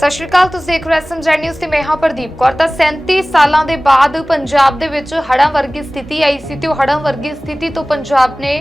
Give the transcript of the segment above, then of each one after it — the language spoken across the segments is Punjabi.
ਸਤਿ ਸ਼੍ਰੀ ਅਕਾਲ, ਤੁਸੀਂ ਦੇਖ ਰਹੇ ਹੋ ਐਸਐਮਜੀ ਨਿਊਜ਼ ਤੇ ਮੈਂ ਹਾਂ ਪ੍ਰਦੀਪ ਕੌਰ। ਤਾਂ 37 ਸਾਲਾਂ ਦੇ ਬਾਅਦ ਪੰਜਾਬ ਦੇ ਵਿੱਚ ਹੜ੍ਹਾਂ ਵਰਗੀ ਸਥਿਤੀ ਆਈ ਸੀ ਤੇ ਉਹ ਹੜ੍ਹਾਂ ਵਰਗੀ ਸਥਿਤੀ ਤੋਂ ਪੰਜਾਬ ਨੇ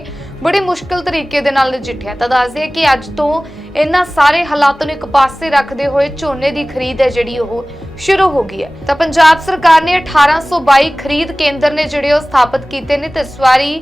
ਬੜੀ ਮੁਸ਼ਕਲ ਤਰੀਕੇ ਦੇ ਨਾਲ ਨਜਿੱਠਿਆ। ਤਾਂ ਦੱਸਦੇ ਕਿ ਅੱਜ ਤੋਂ ਇਹਨਾਂ ਸਾਰੇ ਹਾਲਾਤਾਂ ਨੂੰ ਇੱਕ ਪਾਸੇ ਰੱਖਦੇ ਹੋਏ ਝੋਨੇ ਦੀ ਖਰੀਦ ਹੈ ਜਿਹੜੀ ਉਹ ਸ਼ੁਰੂ ਹੋ ਗਈ ਹੈ। ਤਾਂ ਪੰਜਾਬ ਸਰਕਾਰ ਨੇ 1822 ਖਰੀਦ ਕੇਂਦਰ ਨੇ ਜਿਹੜੇ ਉਹ ਸਥਾਪਿਤ ਕੀਤੇ ਨੇ ਤੇ ਇਸ ਵਾਰੀ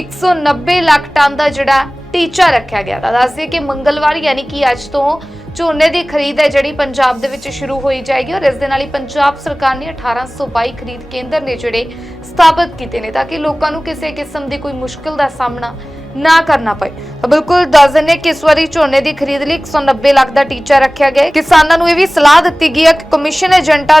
190 ਲੱਖ ਟਨ ਦਾ ਜਿਹੜਾ ਟੀਚਾ ਰੱਖਿਆ ਗਿਆ। ਤਾਂ ਦੱਸਦੇ ਕਿ ਮੰਗਲਵਾਰ ਯਾਨੀ ਕਿ ਅੱਜ ਤੋਂ ਝੋਨੇ ਦੀ ਖਰੀਦ ਹੈ ਜਿਹੜੀ ਪੰਜਾਬ ਦੇ ਵਿੱਚ ਸ਼ੁਰੂ ਹੋਈ ਜਾਏਗੀ ਔਰ ਇਸ ਦੇ ਨਾਲ ਹੀ ਪੰਜਾਬ ਸਰਕਾਰ ਨੇ 1822 ਖਰੀਦ ਕੇਂਦਰ ਨੇ ਜਿਹੜੇ ਸਥਾਪਿਤ ਕੀਤੇ ਨੇ ਤਾਂ ਕਿ ਲੋਕਾਂ ਨੂੰ ਕਿਸੇ ਕਿਸਮ ਦੀ ਕੋਈ ਮੁਸ਼ਕਲ ਦਾ ਸਾਹਮਣਾ ਨਾ ਕਰਨਾ ਪਏ। ਬਿਲਕੁਲ ਦੱਸ ਦਿੰਦੇ ਕਿ ਵਾਰੀ ਝੋਨੇ ਦੀ ਖਰੀਦ ਲਈ 190 ਲੱਖ ਦਾ ਟੀਚਾ ਰੱਖਿਆ ਗਿਆ ਕਿਸਾਨਾਂ ਨੂੰ ਇਹ ਵੀ ਸਲਾਹ ਦਿੱਤੀ ਗਈ ਹੈ ਕਿ ਕਮਿਸ਼ਨ ਏਜੰਟਾਂ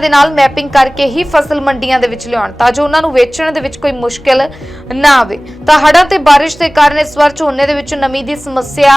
ਦੇ ਨਾਲ ਮੈਪਿੰਗ ਕਰਕੇ ਹੀ ਫਸਲ ਮੰਡੀਆਂ ਦੇ ਵਿੱਚ ਲਿਆਉਣ ਤਾਂ ਜੋ ਉਹਨਾਂ ਨੂੰ ਵੇਚਣ ਦੇ ਵਿੱਚ ਕੋਈ ਮੁਸ਼ਕਲ ਨਾ ਆਵੇ। ਤਾਂ ਹੜ੍ਹਾਂ ਤੇ ਬਾਰਿਸ਼ ਦੇ ਕਾਰਨ ਇਸ ਵਾਰ ਝੋਨੇ ਦੇ ਵਿੱਚ ਨਮੀ ਦੀ ਸਮੱਸਿਆ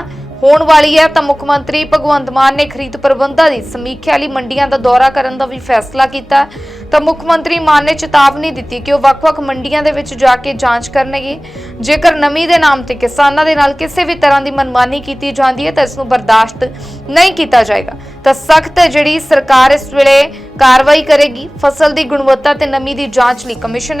ਹੋਣ ਵਾਲੀ ਹੈ ਤਾਂ ਮੁੱਖ ਮੰਤਰੀ ਭਗਵੰਤ ਮਾਨ ਨੇ ਖਰੀਦ ਪ੍ਰਬੰਧਾਂ ਦੀ ਸਮੀਖਿਆ ਲਈ ਮੰਡੀਆਂ ਦਾ ਦੌਰਾ ਕਰਨ ਦਾ ਵੀ ਫੈਸਲਾ ਕੀਤਾ। ਤਾਂ ਮੁੱਖ ਮੰਤਰੀ ਮਾਨ ਨੇ ਚੇਤਾਵਨੀ ਦਿੱਤੀ ਕਿ ਉਹ ਵੱਖ-ਵੱਖ ਮੰਡੀਆਂ ਦੇ ਵਿੱਚ ਜਾ ਕੇ ਜਾਂਚ ਕਰਨਗੇ। ਜੇਕਰ ਨਮੀ ਦੇ ਨਾਮ ਤੇ ਕਿਸਾਨਾਂ ਦੇ ਨਾਲ ਕਿਸੇ ਵੀ ਤਰ੍ਹਾਂ ਦੀ ਮਨਮਾਨੀ ਕੀਤੀ ਜਾਂਦੀ ਹੈ ਤਾਂ ਇਸ ਨੂੰ ਬਰਦਾਸ਼ਤ ਨਹੀਂ ਕੀਤਾ ਜਾਏਗਾ। ਤਾਂ ਸਖਤ ਜਿਹੜੀ ਸਰਕਾਰ ਇਸ ਵੇਲੇ ਕਾਰਵਾਈ ਕਰੇਗੀ। ਫਸਲ ਦੀ ਗੁਣਵੱਤਾ ਤੇ ਨਮੀ ਦੀ ਜਾਂਚ ਲਈ ਕਮਿਸ਼ਨ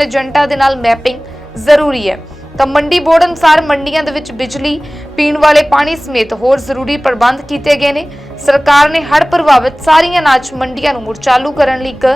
ਏਜੰਟਾਂ ਦੇ ਨਾਲ ਮੈਪਿੰਗ ਜ਼ਰੂਰੀ ਹੈ। ਤਾਂ ਮੰਡੀ ਬੋਰਡ ਅਨੁਸਾਰ ਮੰਡੀਆਂ ਦੇ ਵਿੱਚ ਬਿਜਲੀ, ਪੀਣ ਵਾਲੇ ਪਾਣੀ ਸਮੇਤ ਹੋਰ ਜ਼ਰੂਰੀ ਪ੍ਰਬੰਧ ਕੀਤੇ ਗਏ ਨੇ। ਸਰਕਾਰ ਨੇ ਹੜ੍ਹ ਪ੍ਰਭਾਵਿਤ ਸਾਰੀਆਂ ਅਨਾਜ ਮੰਡੀਆਂ ਨੂੰ ਮੁੜ ਚਾਲੂ ਕਰਨ ਲਈ ਇੱਕ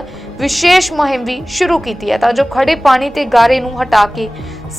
ਵਿਸ਼ੇਸ਼ ਮੁਹਿੰਮ ਵੀ ਸ਼ੁਰੂ ਕੀਤੀ ਹੈ ਤਾਂ ਜੋ ਖੜੇ ਪਾਣੀ ਤੇ ਗਾਰੇ ਨੂੰ ਹਟਾ ਕੇ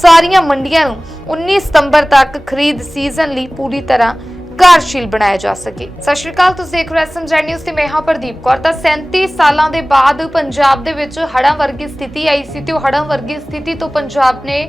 ਸਾਰੀਆਂ ਮੰਡੀਆਂ ਨੂੰ 19 ਸਤੰਬਰ ਤੱਕ ਖਰੀਦ ਸੀਜ਼ਨ ਲਈ ਪੂਰੀ ਤਰ੍ਹਾਂ ਕਾਰਜਸ਼ੀਲ ਬਣਾਇਆ ਜਾ ਸਕੇ। ਸਤਿ ਸ਼੍ਰੀ ਅਕਾਲ, ਤੁਸੀਂ ਦੇਖ ਰਹੇ ਹੋ ਐਸਐਮਜੀ ਨਿਊਜ਼ ਤੇ ਮੈਂ ਹਾਂ ਪ੍ਰਦੀਪ ਕੌਰ। ਤਾਂ 37 ਸਾਲਾਂ ਦੇ ਬਾਅਦ ਪੰਜਾਬ ਦੇ ਵਿੱਚ ਹੜ੍ਹਾਂ ਵਰਗੀ ਸਥਿਤੀ ਆਈ ਸੀ ਤੇ ਉਹ ਹੜ੍ਹਾਂ ਵਰਗੀ ਸਥਿਤੀ ਤੋਂ ਪੰਜਾਬ ਨੇ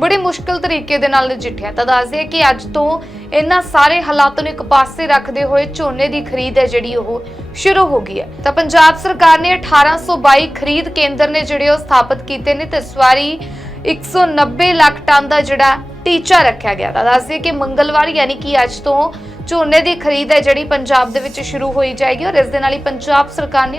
ਬੜੀ ਮੁਸ਼ਕਲ ਤਰੀਕੇ ਦੇ ਨਾਲ ਨਜਿੱਠਿਆ। ਤਾਂ ਦੱਸਦੇ ਕਿ ਅੱਜ ਤੋਂ ਇਹਨਾਂ ਸਾਰੇ ਹਾਲਾਤਾਂ ਨੂੰ ਇੱਕ ਪਾਸੇ ਰੱਖਦੇ ਹੋਏ ਝੋਨੇ ਦੀ ਖਰੀਦ ਹੈ ਜਿਹੜੀ ਉਹ ਸ਼ੁਰੂ ਹੋ ਗਈ ਹੈ। ਤਾਂ ਪੰਜਾਬ ਸਰਕਾਰ ਨੇ 1822 ਖਰੀਦ ਕੇਂਦਰ ਨੇ ਜਿਹੜੇ ਉਹ ਸਥਾਪਿਤ ਕੀਤੇ ਨੇ ਤੇ ਇਸ ਵਾਰੀ 190 ਲੱਖ ਟਨ ਦਾ ਜਿਹੜਾ ਟੀਚਾ ਰੱਖਿਆ ਗਿਆ। ਤਾਂ ਦੱਸਦੇ ਕਿ ਮੰਗਲਵਾਰ ਯਾਨੀ ਕਿ ਅੱਜ ਤੋਂ ਝੋਨੇ ਦੀ ਖਰੀਦ ਹੈ ਜਿਹੜੀ ਪੰਜਾਬ ਦੇ ਵਿੱਚ ਸ਼ੁਰੂ ਹੋਈ ਜਾਏਗੀ ਔਰ ਇਸ ਦੇ ਨਾਲ ਹੀ ਪੰਜਾਬ ਸਰਕਾਰ ਨੇ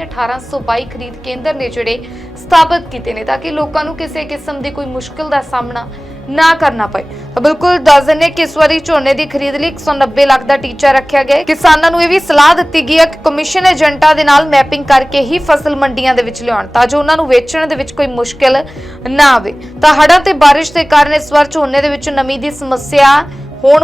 1822 ਖਰੀਦ ਕੇਂਦਰ ਨੇ ਜਿਹੜੇ ਸਥਾਪਿਤ ਕੀਤੇ ਨੇ ਤਾਂ ਕਿ ਲੋਕਾਂ ਨੂੰ ਕਿਸੇ ਕਿਸਮ ਦੀ ਕੋਈ ਮੁਸ਼ਕਲ ਦਾ ਸਾਹਮਣਾ ਨਾ ਕਰਨਾ ਪਏ। ਬਿਲਕੁਲ ਦੱਸ ਦਿੰਦੇ ਕਿ ਇਸ ਵਾਰੀ ਝੋਨੇ ਦੀ ਖਰੀਦ ਲਈ 190 ਲੱਖ ਦਾ ਟੀਚਾ ਰੱਖਿਆ ਗਿਆ ਕਿਸਾਨਾਂ ਨੂੰ ਇਹ ਵੀ ਸਲਾਹ ਦਿੱਤੀ ਗਈ ਹੈ ਕਿ ਕਮਿਸ਼ਨ ਏਜੰਟਾਂ ਦੇ ਨਾਲ ਮੈਪਿੰਗ ਕਰਕੇ ਹੀ ਫਸਲ ਮੰਡੀਆਂ ਦੇ ਵਿੱਚ ਲਿਆਉਣ ਤਾਂ ਜੋ ਉਹਨਾਂ ਨੂੰ ਵੇਚਣ ਦੇ ਵਿੱਚ ਕੋਈ ਮੁਸ਼ਕਲ ਨਾ ਆਵੇ। ਤਾਂ ਹੜ੍ਹਾਂ ਤੇ ਬਾਰਿਸ਼ ਦੇ ਕਾਰਨ ਇਸ ਵਾਰ ਝੋਨੇ ਦੇ ਵਿੱਚ ਨਮੀ ਦੀ ਸਮੱਸਿਆ ਹੋਣ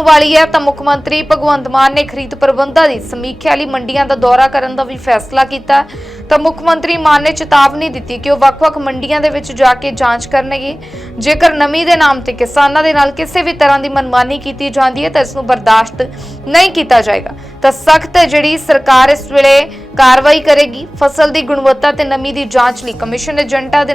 ਵਾਲੀ ਹੈ ਤਾਂ ਮੁੱਖ ਮੰਤਰੀ ਭਗਵੰਤ ਮਾਨ ਨੇ ਖਰੀਦ ਪ੍ਰਬੰਧਾਂ ਦੀ ਸਮੀਖਿਆ ਲਈ ਮੰਡੀਆਂ ਦਾ ਦੌਰਾ ਕਰਨ ਦਾ ਵੀ ਫੈਸਲਾ ਕੀਤਾ। ਤਾਂ ਮੁੱਖ ਮੰਤਰੀ ਮਾਨ ਨੇ ਚੇਤਾਵਨੀ ਦਿੱਤੀ ਕਿ ਉਹ ਵੱਖ-ਵੱਖ ਮੰਡੀਆਂ ਦੇ ਵਿੱਚ ਜਾ ਕੇ ਜਾਂਚ ਕਰਨਗੇ। ਜੇਕਰ ਨਮੀ ਦੇ ਨਾਮ ਤੇ ਕਿਸਾਨਾਂ ਦੇ ਨਾਲ ਕਿਸੇ ਵੀ ਤਰ੍ਹਾਂ ਦੀ ਮਨਮਾਨੀ ਕੀਤੀ ਜਾਂਦੀ ਹੈ ਤਾਂ ਇਸ ਨੂੰ ਬਰਦਾਸ਼ਤ ਨਹੀਂ ਕੀਤਾ ਜਾਏਗਾ। ਤਾਂ ਸਖਤ ਜਿਹੜੀ ਸਰਕਾਰ ਇਸ ਵੇਲੇ ਕਾਰਵਾਈ ਕਰੇਗੀ। ਫਸਲ ਦੀ ਗੁਣਵੱਤਾ ਤੇ ਨਮੀ ਦੀ ਜਾਂਚ ਲਈ ਕਮਿਸ਼ਨ ਏਜੰਟਾਂ ਦੇ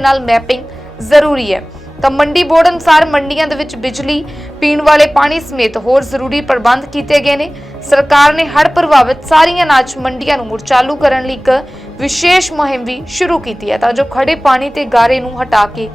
ਨਾਲ ਮੈਪਿੰਗ ਜ਼ਰੂਰੀ ਹੈ। ਤਾਂ ਮੰਡੀ ਬੋਰਡ ਅਨੁਸਾਰ ਮੰਡੀਆਂ ਦੇ ਵਿੱਚ ਬਿਜਲੀ, ਪੀਣ ਵਾਲੇ ਪਾਣੀ ਸਮੇਤ ਹੋਰ ਜ਼ਰੂਰੀ ਪ੍ਰਬੰਧ ਕੀਤੇ ਗਏ ਨੇ। ਸਰਕਾਰ ਨੇ ਹੜ੍ਹ ਪ੍ਰਭਾਵਿਤ ਸਾਰੀਆਂ ਅਨਾਜ ਮੰਡੀਆਂ ਨੂੰ ਮੁੜ ਚਾਲੂ ਕਰਨ ਲਈ ਇੱਕ ਵਿਸ਼ੇਸ਼ ਮੁਹਿੰਮ ਵੀ ਸ਼ੁਰੂ ਕੀਤੀ ਹੈ ਤਾਂ ਜੋ ਖੜੇ ਪਾਣੀ ਤੇ ਗਾਰੇ ਨੂੰ ਹਟਾ ਕੇ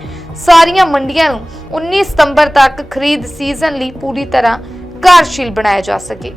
ਸਾਰੀਆਂ ਮੰਡੀਆਂ ਨੂੰ 19 ਸਤੰਬਰ ਤੱਕ ਖਰੀਦ ਸੀਜ਼ਨ ਲਈ ਪੂਰੀ ਤਰ੍ਹਾਂ ਕਾਰਜਸ਼ੀਲ ਬਣਾਇਆ ਜਾ ਸਕੇ।